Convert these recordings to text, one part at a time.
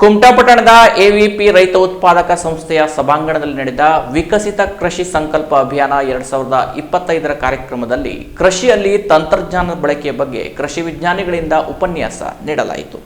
ಕುಮಟಾ ಪಟ್ಟಣದ ಎವಿಪಿ ರೈತ ಉತ್ಪಾದಕ ಸಂಸ್ಥೆಯ ಸಭಾಂಗಣದಲ್ಲಿ ನಡೆದ ವಿಕಸಿತ ಕೃಷಿ ಸಂಕಲ್ಪ ಅಭಿಯಾನ ಎರಡ್ ಸಾವಿರದ ಇಪ್ಪತ್ತೈದರ ಕಾರ್ಯಕ್ರಮದಲ್ಲಿ ಕೃಷಿಯಲ್ಲಿ ತಂತ್ರಜ್ಞಾನದ ಬಳಕೆಯ ಬಗ್ಗೆ ಕೃಷಿ ವಿಜ್ಞಾನಿಗಳಿಂದ ಉಪನ್ಯಾಸ ನೀಡಲಾಯಿತು.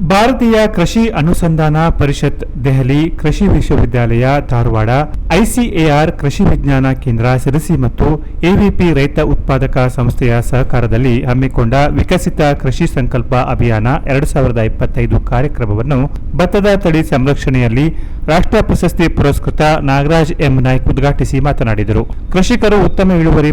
ಭಾರತೀಯ ಕೃಷಿ ಅನುಸಂಧಾನ ಪರಿಷತ್, ದೆಹಲಿ ಕೃಷಿ ವಿಶ್ವವಿದ್ಯಾಲಯ, ಧಾರವಾಡ, ಐಸಿಎಆರ್ ಕೃಷಿ ವಿಜ್ಞಾನ ಕೇಂದ್ರ, ಸಿರಸಿ ಮತ್ತು ಎವಿಪಿ ರೈತ ಉತ್ಪಾದಕ ಸಂಸ್ಥೆಯ ಸಹಕಾರದಲ್ಲಿ ಹಮ್ಮಿಕೊಂಡ ವಿಕಸಿತ ಕೃಷಿ ಸಂಕಲ್ಪ ಅಭಿಯಾನ ಎರಡು ಸಾವಿರದ ಇಪ್ಪತ್ತೈದು ಕಾರ್ಯಕ್ರಮವನ್ನು ಭತ್ತದ ತಳಿ ಸಂರಕ್ಷಣೆಯಲ್ಲಿ ರಾಷ್ಟ್ರ ಪ್ರಶಸ್ತಿ ಪುರಸ್ಕೃತ ನಾಗರಾಜ್ ಎಂ. ನಾಯ್ಕ್ ಉದ್ಘಾಟಿಸಿ ಮಾತನಾಡಿದರು. ಕೃಷಿಕರು ಉತ್ತಮ ಇಳುವರಿ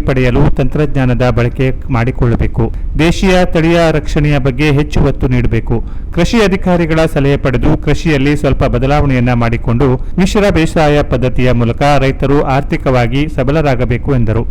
ಪಡೆಯಲು ತಂತ್ರಜ್ಞಾನದ ಬಳಕೆ ಮಾಡಿಕೊಳ್ಳಬೇಕು. ದೇಶೀಯ ತಳಿಯ ರಕ್ಷಣೆಯ ಬಗ್ಗೆ ಹೆಚ್ಚು ಒತ್ತು ನೀಡಬೇಕು. ಕೃಷಿ ಅಧಿಕಾರಿಗಳ ಸಲಹೆ ಪಡೆದು ಕೃಷಿಯಲ್ಲಿ ಸ್ವಲ್ಪ ಬದಲಾವಣೆಯನ್ನ ಮಾಡಿಕೊಂಡು ಮಿಶ್ರ ಬೇಸಾಯ ಪದ್ಧತಿಯ ಮೂಲಕ ರೈತರು ಆರ್ಥಿಕವಾಗಿ ಸಬಲರಾಗಬೇಕು ಎಂದರು.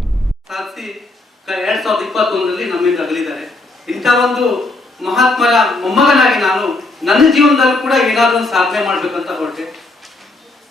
ಒಂದು ಮಹಾತ್ಮರ ಮೊಮ್ಮಗನಾಗಿ ನಾನು ನನ್ನ ಜೀವನದಲ್ಲೂ ಕೂಡ ಏನಾದರೂ ಒಂದು ಸಾಧನೆ ಮಾಡ್ಬೇಕಂತ ಹೊರಟೆ.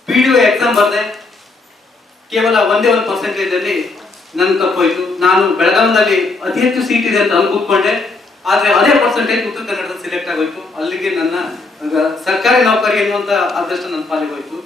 ಪಿ ಡಿ ಎಕ್ಸಾಮ್ ಬರ್ದೆ. ಕೇವಲ ಒಂದೇ ಒಂದು ಪರ್ಸೆಂಟೇಜ್ ಅಲ್ಲಿ ನನ್ನ ತಪ್ಪೋಯ್ತು ನಾನು ಬೆಳಗಾವಿನಲ್ಲಿ ಅತಿ ಹೆಚ್ಚು ಸೀಟ್ ಇದೆ ಅಂತ ಅಲ್ಲಿ ಕೂತ್ಕೊಂಡೆ. ಆದ್ರೆ ಅದೇ ಪರ್ಸೆಂಟೇಜ್ ಉತ್ತರ ಕನ್ನಡದ ಸಿಲೆಕ್ಟ್ ಆಗೋಯ್ತು. ಅಲ್ಲಿಗೆ ನನ್ನ ಸರ್ಕಾರಿ ನೌಕರಿ ಎನ್ನುವಂತ ಅದೃಷ್ಟ ನನ್ನ ಪಾಲಿಗೆ ಹೋಯ್ತು.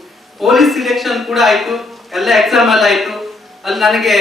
ಪೊಲೀಸ್ ಸಿಲೆಕ್ಷನ್ ಕೂಡ ಆಯ್ತು. ಎಲ್ಲ ಎಕ್ಸಾಮ್ ಎಲ್ಲ ಆಯ್ತು. ಅಲ್ಲಿ ನನಗೆ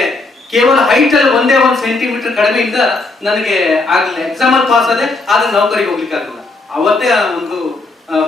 ಕೇವಲ ಹೈಟ್ ಅಲ್ಲಿ ಒಂದೇ ಒಂದು ಸೆಂಟಿಮೀಟರ್ ಕಡಿಮೆಯಿಂದ ನನಗೆ ಆಗಲಿಲ್ಲ. ಎಕ್ಸಾಮ್ ಅಲ್ಲಿ ಪಾಸ್ ಆದೆ, ಆದ್ರೆ ನೌಕರಿಗೆ ಹೋಗ್ಲಿಕ್ಕೆ ಆಗಲ್ಲ ಅವತ್ತೇ ಒಂದು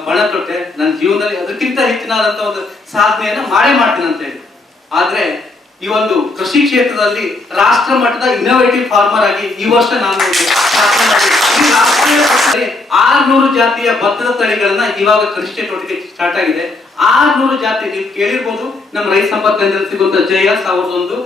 ಪಣ ತೊಟ್ಟೆ ನನ್ನ ಜೀವನದಲ್ಲಿ ಅದಕ್ಕಿಂತ ಹೆಚ್ಚಿನಾದಂತ ಒಂದು ಸಾಧನೆಯನ್ನ ಮಾಡೇ ಮಾಡ್ತೀನಿ ಅಂತ ಹೇಳಿ. ಆದ್ರೆ ಈ ಒಂದು ಕೃಷಿ ಕ್ಷೇತ್ರದಲ್ಲಿ ರಾಷ್ಟ್ರ ಮಟ್ಟದ ಇನ್ನೋವೇಟಿವ್ ಫಾರ್ಮರ್ ಆಗಿ ಈ ವರ್ಷ ನಾನು ಒಂದು ಸಾಧನೆ ಮಾಡಿದ್ದೀನಿ. ಈ ಮಟ್ಟದಲ್ಲಿ ಆರ್ನೂರು ಜಾತಿಯ ಭತ್ತದ ತಳಿಗಳನ್ನ ಇವಾಗ ಕೃಷಿ ಚಟುವಟಿಕೆ ಸ್ಟಾರ್ಟ್ ಆಗಿದೆ. ಆರ್ನೂರು ಜಾತಿ ನೀವು ಕೇಳಿರ್ಬೋದು ನಮ್ಮ ರೈತ ಸಂಪರ್ಕ ಕೇಂದ್ರದಲ್ಲಿ ಸಿಗುವಂತ ಜಯ ಸಾವಿರದ ಒಂದು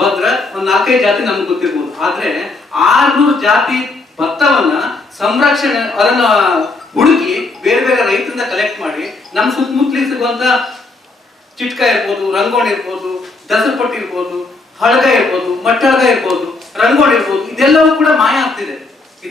ಭದ್ರ, ಒಂದ್ ನಾಲ್ಕೈದು ಜಾತಿ ನಮ್ಗೆ ಗೊತ್ತಿರ್ಬೋದು. ಆದ್ರೆ ಆರ್ನೂರು ಜಾತಿ ಭತ್ತವನ್ನ ಸಂರಕ್ಷಣೆ, ಅದನ್ನ ಹುಡುಕಿ ಬೇರೆ ಬೇರೆ ರೈತರಿಂದ ಕಲೆಕ್ಟ್ ಮಾಡಿ ನಮ್ಮ ಸುತ್ತಮುತ್ತಲಿಗೆ ಸಿಗುವಂತ ಚಿಟ್ಕ ಇರ್ಬೋದು, ರಂಗೋಣಿ ಇರ್ಬೋದು ದಸರಪಟ್ಟಿ ಇರ್ಬೋದು, ಹಳಗ ಇರ್ಬೋದು ಮಟ್ಟಳಗ ಇರ್ಬೋದು, ರಂಗೋಣಿ ಇರ್ಬೋದು, ಇದೆಲ್ಲವೂ ಕೂಡ ಮಾಯ ಆಗ್ತಿದೆ.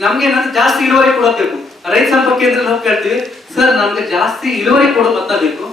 ನಮ್ಗೆ ಏನಂದ್ರೆ ಜಾಸ್ತಿ ಇಳುವರಿ ಕೊಡಬೇಕು ರೈತ ಸಂಪರ್ಕ ಕೇಂದ್ರದಲ್ಲಿ ಹೋಗಿ ಕೇಳ್ತೀವಿ. ಸರ್ ನಮ್ಗೆ ಜಾಸ್ತಿ ಇಳುವರಿ ಕೊಡೋ ಭತ್ತ ಬೇಕು.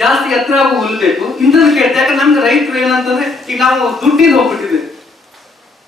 ಜಾಸ್ತಿ ಎತ್ತರ ಆಗೋ ಹುಲ್ಲು ಬೇಕು. ಇಂಥದ್ದು ಕೇಳ್ತೀವಿ. ಯಾಕಂದ್ರೆ ನಮ್ಗೆ ರೈತರು ಏನಂತಂದ್ರೆ, ಈಗ ನಾವು ದುಡ್ಡಿನ ಹೋಗ್ಬಿಟ್ಟಿದ್ದೀವಿ.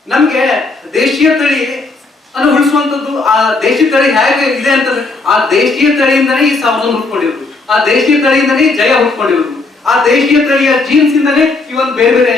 ನಮ್ಗೆ ದೇಶೀಯ ತಳಿ ಅನ್ನು ಉಳಿಸುವಂತದ್ದು ಆ ದೇಶೀಯ ತಳಿ ಹೇಗೆ ಇದೆ ಅಂತಂದ್ರೆ, ಆ ದೇಶೀಯ ತಳಿಯಿಂದನೇ ಈ ಸಾವಿರದ ಹುಟ್ಕೊಂಡಿರೋದು ಆ ದೇಶೀಯ ತಳಿಯಿಂದನೇ ಜಯ ಹುಟ್ಕೊಂಡಿರೋದು ಆ ದೇಶೀಯ ತಳಿಯ ಜೀನ್ಸ್ ಇಂದನೇ ಈ ಒಂದು ಬೇರೆ ಬೇರೆ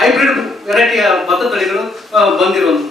ಹೈಬ್ರಿಡ್ ವೆರೈಟಿಯ ಭತ್ತ ತಳಿಗಳು ಬಂದಿರೋದು.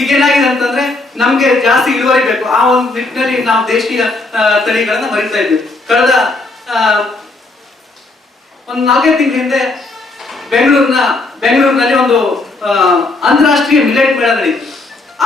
ಈಗ ಏನಾಗಿದೆ ಅಂತಂದ್ರೆ ನಮ್ಗೆ ಜಾಸ್ತಿ ಇಳುವರಿ ಬೇಕು. ಆ ಒಂದು ನಿಟ್ಟಿನಲ್ಲಿ ನಾವು ದೇಶೀಯ ತಳಿಗಳನ್ನ ಮರಿತಾ ಇದ್ವಿ ಕಳೆದ ಒಂದು ನಾಲ್ಕೈದು ತಿಂಗಳ ಹಿಂದೆ ಬೆಂಗಳೂರಿನ, ಬೆಂಗಳೂರಿನಲ್ಲಿ ಒಂದು ಅಂತಾರಾಷ್ಟ್ರೀಯ ಮಿಲೆಟ್ ಮೇಳ ನಡೆಯಿತು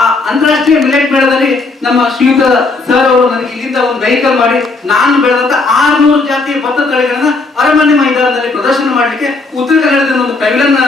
ಆ ಅಂತಾರಾಷ್ಟ್ರೀಯ ಮಿಲೆಟ್ ಮೇಳದಲ್ಲಿ ನಮ್ಮ ಶ್ರೀಯುತ ಸರ್ ಅವರು ನನಗೆ ಇಲ್ಲಿಂದ ಒಂದು ವೆಹಿಕಲ್ ಮಾಡಿ, ನಾನು ಬೆಳೆದಂತ ಆರ್ನೂರು ಜಾತಿಯ ಭತ್ತ ತಳಿಗಳನ್ನ ಅರಮನೆ ಮೈದಾನದಲ್ಲಿ ಪ್ರದರ್ಶನ ಮಾಡಲಿಕ್ಕೆ ಉತ್ತರ ಕನ್ನಡದ ಒಂದು ಪೆವಿಲನ್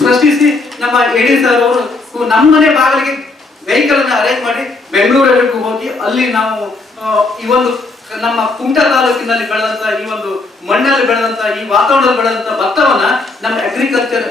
ಸೃಷ್ಟಿಸಿ ನಮ್ಮ ಎಡಿ ಸರ್ ಅವರು ನಮ್ಮ ಮನೆ ಬಾಗಿಲಿಗೆ ವೆಹಿಕಲ್ ಅನ್ನ ಅರೇಂಜ್ ಮಾಡಿ ಬೆಂಗಳೂರಿಗೂ ಹೋಗಿ ಅಲ್ಲಿ ನಾವು ಈ ಒಂದು ನಮ್ಮ ಕುಮಟಾ ತಾಲೂಕಿನಲ್ಲಿ ಬೆಳೆದಂತ ಈ ಒಂದು ಮಣ್ಣಲ್ಲಿ ಬೆಳೆದಂತ ಈ ವಾತಾವರಣದಲ್ಲಿ ಬೆಳೆದಂತ ಭತ್ತವನ್ನ ನಮ್ಮ ಅಗ್ರಿಕಲ್ಚರ್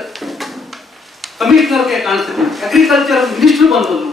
ಕಮಿಷನರ್ಗೆ ಕಾಣಿಸ್ತೀವಿ ಅಗ್ರಿಕಲ್ಚರ್ ಮಿನಿಸ್ಟರ್ ಬಂದವರು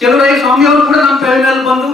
ಕೆಲವರಿಗೆ ಸ್ವಾಮಿ ಅವರು ಕೂಡ ನಮ್ಮ ಮೇಲೆ ಬಂದು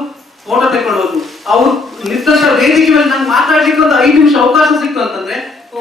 ಫೋಟೋ ಹೋದ್ರು ಅವ್ರು ನಿರ್ದಿಷ್ಟ ವೇದಿಕೆ ಮೇಲೆ ನಂಗೆ ಮಾತಾಡ್ಲಿಕ್ಕೆ ಒಂದು ಐದು ನಿಮಿಷ ಅವಕಾಶ ಸಿಕ್ತು ಅಂತಂದ್ರೆ,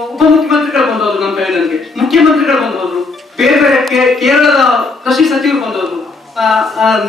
ಉಪಮುಖ್ಯಮಂತ್ರಿಗಳು ಬಂದವರು ನಮ್ಮ ಪೆವಿಲನ್ಗೆ ಮುಖ್ಯಮಂತ್ರಿಗಳು ಬಂದವರು ಬೇರೆ ಬೇರೆ ಕೇರಳದ ಕೃಷಿ ಸಚಿವರು ಬಂದವರು.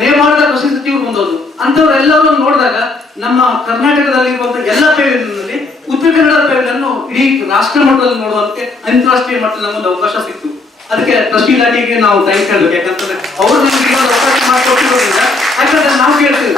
ನೇಪಾಳದ ಕೃಷಿ ಸಚಿವರು ಬಂದವರು. ಅಂತವರೆಲ್ಲರೂ ನೋಡಿದಾಗ ನಮ್ಮ ಕರ್ನಾಟಕದಲ್ಲಿ ಇರುವಂತ ಎಲ್ಲ ಪೇವಿನಲ್ಲಿ ಉತ್ತರ ಕನ್ನಡ ಪೇವಿಲನ್ನು ಇಡೀ ರಾಷ್ಟ್ರ ಮಟ್ಟದಲ್ಲಿ ನೋಡುವಂತೆ ಅಂತಾರಾಷ್ಟ್ರೀಯ ಮಟ್ಟದಲ್ಲಿ ನಮಗೆ ಅವಕಾಶ ಸಿಕ್ತು ಅದಕ್ಕೆ ಕೃಷಿ ಇಲಾಖೆಗೆ ನಾವು ಥ್ಯಾಂಕ್ಸ್ ಹೇಳ್ಬೇಕು. ಯಾಕಂತಂದ್ರೆ ಅವರು ನಮಗೆ ಅವಕಾಶ ಮಾಡಿಕೊಟ್ಟಿರೋದ್ರಿಂದ ಯಾಕಂದ್ರೆ ನಾವು ಕೇಳ್ತೀವಿ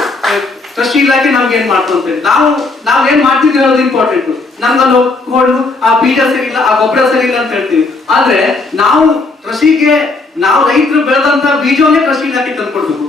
ಕೃಷಿ ಇಲಾಖೆ ನಮ್ಗೆ ಏನ್ ಮಾಡ್ತು ಹೇಳಿ. ನಾವು, ನಾವ್ ಏನ್ ಮಾಡ್ತಿದ್ವಿ ಅನ್ನೋದು ಇಂಪಾರ್ಟೆಂಟ್ ನಮ್ಗಲ್ಲಿ ಹೋಗ್ಕೊಂಡು ಆ ಬೀಜ ಸರಿ ಇಲ್ಲ ಆ ಗೊಬ್ಬರ ಸರಿ ಇಲ್ಲ ಅಂತ ಹೇಳ್ತೀವಿ. ಆದ್ರೆ ನಾವು ಕೃಷಿಗೆ ನಾವು ರೈತರು ಬೆಳೆದಂತ ಬೀಜವನ್ನೇ ಕೃಷಿ ಇಲಾಖೆ ತಂದ್ಕೊಡ್ಬೇಕು.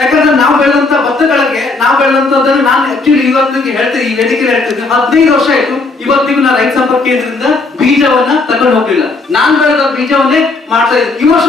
ಯಾಕಂದ್ರೆ ನಾವು ಬೆಳೆದಂತ ಭತ್ತಗಳಿಗೆ ನಾವು ಬೆಳೆದಂತದನ್ನ ನಾನು ಆಕ್ಚುಲಿ ಇವತ್ತಿಗೆ ಹೇಳ್ತೀನಿ, ಈ ವೇದಿಕೆ ಹೇಳ್ತೀನಿ. ಹದಿನೈದು ವರ್ಷ ಆಯ್ತು, ಇವತ್ತಿಗೂ ನಾನು ರೈತ ಸಂಪರ್ಕ ಕೇಂದ್ರದಿಂದ ಬೀಜವನ್ನ ತಗೊಂಡು ಹೋಗ್ಲಿಲ್ಲ. ನಾನು ಬೆಳೆದ ಬೀಜವನ್ನೇ ಮಾಡ್ತಾ ಇದ್ದೀನಿ. ಈ ವರ್ಷ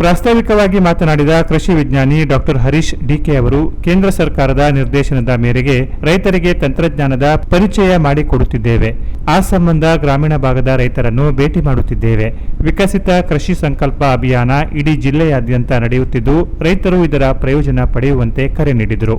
ಪ್ರಾಸ್ತಾವಿಕವಾಗಿ ಮಾತನಾಡಿದ ಕೃಷಿ ವಿಜ್ಞಾನಿ ಡಾಕ್ಟರ್ ಹರೀಶ್ ಡಿಕೆ ಅವರು, ಕೇಂದ್ರ ಸರ್ಕಾರದ ನಿರ್ದೇಶನದ ಮೇರೆಗೆ ರೈತರಿಗೆ ತಂತ್ರಜ್ಞಾನದ ಪರಿಚಯ ಮಾಡಿಕೊಡುತ್ತಿದ್ದೇವೆ. ಆ ಸಂಬಂಧ ಗ್ರಾಮೀಣ ಭಾಗದ ರೈತರನ್ನು ಭೇಟಿ ಮಾಡುತ್ತಿದ್ದೇವೆ. ವಿಕಸಿತ ಕೃಷಿ ಸಂಕಲ್ಪ ಅಭಿಯಾನ ಇಡೀ ಜಿಲ್ಲೆಯಾದ್ಯಂತ ನಡೆಯುತ್ತಿದ್ದು, ರೈತರು ಇದರ ಪ್ರಯೋಜನ ಪಡೆಯುವಂತೆ ಕರೆ ನೀಡಿದರು.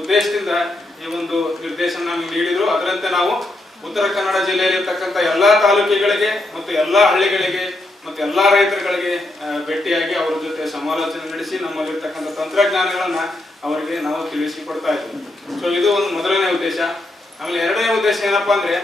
ಉದ್ದೇಶದಿಂದ ಈ ಒಂದು ನಿರ್ದೇಶನ ನೀಡಿದ್ರು. ಅದರಂತೆ ನಾವು ಉತ್ತರ ಕನ್ನಡ ಜಿಲ್ಲೆಯಲ್ಲಿ ಇರ್ತಕ್ಕಂಥ ಎಲ್ಲಾ ತಾಲೂಕುಗಳಿಗೆ ಮತ್ತು ಎಲ್ಲಾ ಹಳ್ಳಿಗಳಿಗೆ ಮತ್ತು ಎಲ್ಲಾ ರೈತರುಗಳಿಗೆ ಭೇಟಿಯಾಗಿ ಅವರ ಜೊತೆ ಸಮಾಲೋಚನೆ ನಡೆಸಿ ನಮ್ಮಲ್ಲಿರ್ತಕ್ಕಂಥ ತಂತ್ರಜ್ಞಾನಗಳನ್ನ ಅವರಿಗೆ ನಾವು ತಿಳಿಸಿ ಕೊಡ್ತಾ ಇದ್ದೀವಿ. ಸೊ ಇದು ಒಂದು ಮೊದಲನೇ ಉದ್ದೇಶ. ಆಮೇಲೆ ಎರಡನೇ ಉದ್ದೇಶ ಏನಪ್ಪಾ ಅಂದ್ರೆ,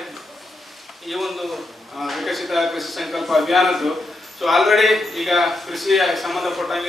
ಈ ಒಂದು ವಿಕಸಿತ ಕೃಷಿ ಸಂಕಲ್ಪ ಅಭಿಯಾನದ್ದು. ಸೊ ಆಲ್ರೆಡಿ ಈಗ ಕೃಷಿಯ ಸಂಬಂಧಪಟ್ಟಂಗಿರ್ಬೋದು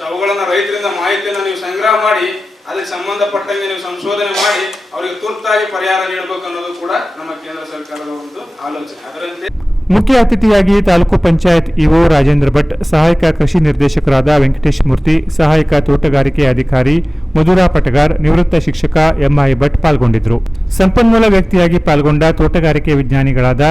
ಸೊ ಅವುಗಳನ್ನ ರೈತರಿಂದ ಮಾಹಿತಿಯನ್ನು ನೀವು ಸಂಗ್ರಹ ಮಾಡಿ, ಅದಕ್ಕೆ ಸಂಬಂಧಪಟ್ಟಂಗೆ ನೀವು ಸಂಶೋಧನೆ ಮಾಡಿ, ಅವರಿಗೆ ತುರ್ತಾಗಿ ಪರಿಹಾರ ನೀಡಬೇಕು ಅನ್ನೋದು ಕೂಡ ನಮ್ಮ ಕೇಂದ್ರ ಸರ್ಕಾರದ ಒಂದು ಆಲೋಚನೆ. ಅದರಂತೆ ಮುಖ್ಯ ಅತಿಥಿಯಾಗಿ ತಾಲೂಕು ಪಂಚಾಯತ್ ಇಒ ರಾಜೇಂದ್ರ ಭಟ್, ಸಹಾಯಕ ಕೃಷಿ ನಿರ್ದೇಶಕರಾದ ವೆಂಕಟೇಶ್ ಮೂರ್ತಿ, ಸಹಾಯಕ ತೋಟಗಾರಿಕೆ ಅಧಿಕಾರಿ ಮಧುರಾ ಪಟಗಾರ್ ನಿವೃತ್ತ ಶಿಕ್ಷಕ ಎಂಐ ಭಟ್ ಪಾಲ್ಗೊಂಡಿದ್ದರು. ಸಂಪನ್ಮೂಲ ವ್ಯಕ್ತಿಯಾಗಿ ಪಾಲ್ಗೊಂಡ ತೋಟಗಾರಿಕೆ ವಿಜ್ಞಾನಿಗಳಾದ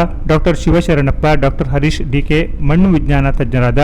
doctor Shivasharanappa, doctor Harish DK, ಮಣ್ಣು ವಿಜ್ಞಾನ ತಜ್ಞರಾದ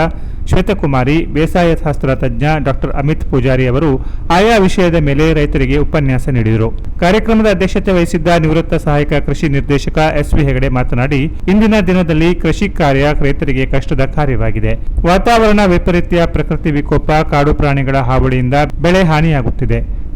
ಶ್ವೇತಕುಮಾರಿ, ಬೇಸಾಯ ಶಾಸ್ತ್ರ ತಜ್ಞ ಡಾಕ್ಟರ್ ಅಮಿತ್ ಪೂಜಾರಿ ಅವರು ಆಯಾ ವಿಷಯದ ಮೇಲೆ ರೈತರಿಗೆ ಉಪನ್ಯಾಸ ನೀಡಿದರು. ಕಾರ್ಯಕ್ರಮದ ಅಧ್ಯಕ್ಷತೆ ವಹಿಸಿದ್ದ ನಿವೃತ್ತ ಸಹಾಯಕ ಕೃಷಿ ನಿರ್ದೇಶಕ ಎಸ್ ವಿ ಹೆಗಡೆ ಮಾತನಾಡಿ, ಇಂದಿನ ದಿನದಲ್ಲಿ ಕೃಷಿ ಕಾರ್ಯ ರೈತರಿಗೆ ಕಷ್ಟದ ಕಾರ್ಯವಾಗಿದೆ. ವಾತಾವರಣ ವೈಪರೀತ್ಯ, ಪ್ರಕೃತಿ ವಿಕೋಪ, ಕಾಡು ಪ್ರಾಣಿಗಳ ಹಾವಳಿಯಿಂದ ಬೆಳೆ ಹಾನಿಯಾಗುತ್ತಿದೆ.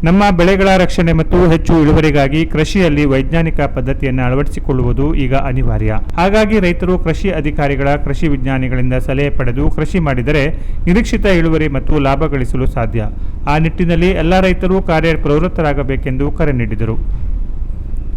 ನಮ್ಮ ಬೆಳೆಗಳ ರಕ್ಷಣೆ ಮತ್ತು ಹೆಚ್ಚು ಇಳುವರಿಗಾಗಿ ಕೃಷಿಯಲ್ಲಿ ವೈಜ್ಞಾನಿಕ ಪದ್ಧತಿಯನ್ನು ಅಳವಡಿಸಿಕೊಳ್ಳುವುದು ಈಗ ಅನಿವಾರ್ಯ. ಹಾಗಾಗಿ ರೈತರು ಕೃಷಿ ಅಧಿಕಾರಿಗಳ, ಕೃಷಿ ವಿಜ್ಞಾನಿಗಳಿಂದ ಸಲಹೆ ಪಡೆದು ಕೃಷಿ ಮಾಡಿದರೆ ನಿರೀಕ್ಷಿತ ಇಳುವರಿ ಮತ್ತು ಲಾಭ ಗಳಿಸಲು ಸಾಧ್ಯ. ಆ ನಿಟ್ಟಿನಲ್ಲಿ ಎಲ್ಲ ರೈತರು ಕಾರ್ಯ ಪ್ರವೃತ್ತರಾಗಬೇಕೆಂದು ಕರೆ ನೀಡಿದರು.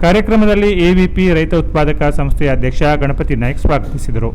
ಕಾರ್ಯಕ್ರಮದಲ್ಲಿ ಎವಿಪಿ ರೈತ ಉತ್ಪಾದಕ ಸಂಸ್ಥೆಯ ಅಧ್ಯಕ್ಷ ಗಣಪತಿ ನಾಯ್ಕ ಸ್ವಾಗತಿಸಿದರು.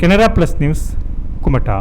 Canara plus news, Kumta.